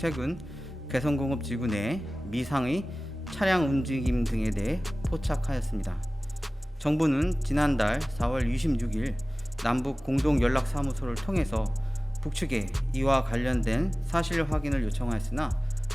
최근 개성공업지구 내 미상의 차량 움직임 등에 대해 포착하였습니다. 정부는 지난달 4월 26일 남북 공동 연락 사무소를 통해서 북측에 이와 관련된 사실 확인을 요청하였으나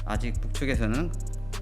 아직 북측에서는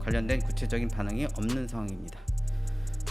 관련된 구체적인 반응이 없는 상황입니다.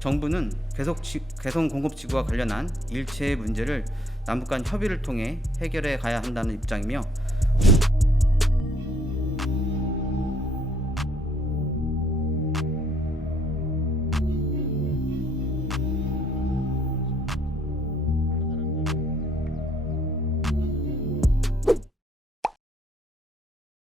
정부는 계속 개성 공급 지구와 관련한 일체의 문제를 남북 간 협의를 통해 해결해 가야 한다는 입장이며